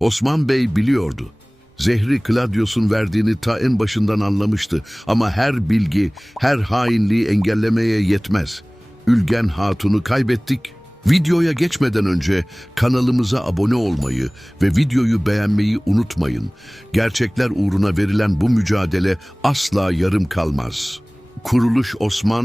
Osman Bey biliyordu. Zehri Claudius'un verdiğini ta en başından anlamıştı ama her bilgi, her hainliği engellemeye yetmez. Ülgen Hatun'u kaybettik. Videoya geçmeden önce kanalımıza abone olmayı ve videoyu beğenmeyi unutmayın. Gerçekler uğruna verilen bu mücadele asla yarım kalmaz. Kuruluş Osman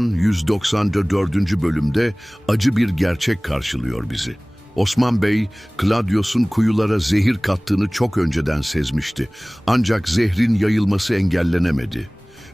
194. bölümde acı bir gerçek karşılıyor bizi. Osman Bey, Claudius'un kuyulara zehir kattığını çok önceden sezmişti. Ancak zehrin yayılması engellenemedi.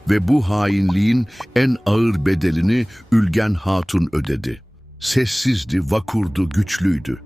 Ve bu hainliğin en ağır bedelini Ülgen Hatun ödedi. Sessizdi, vakurdu, güçlüydü.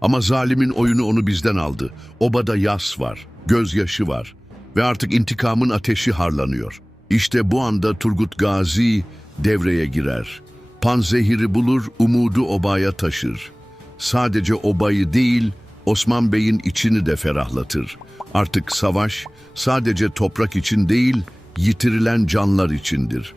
Ama zalimin oyunu onu bizden aldı. Obada yas var, gözyaşı var ve artık intikamın ateşi harlanıyor. İşte bu anda Turgut Gazi devreye girer. Panzehiri bulur, umudu obaya taşır. Sadece obayı değil, Osman Bey'in içini de ferahlatır. Artık savaş sadece toprak için değil, yitirilen canlar içindir.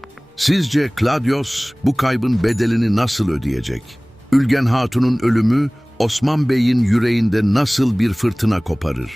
Sizce Claudius bu kaybın bedelini nasıl ödeyecek? Ülgen Hatun'un ölümü Osman Bey'in yüreğinde nasıl bir fırtına koparır?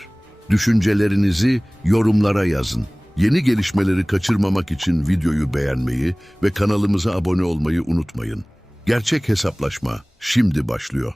Düşüncelerinizi yorumlara yazın. Yeni gelişmeleri kaçırmamak için videoyu beğenmeyi ve kanalımıza abone olmayı unutmayın. Gerçek hesaplaşma şimdi başlıyor.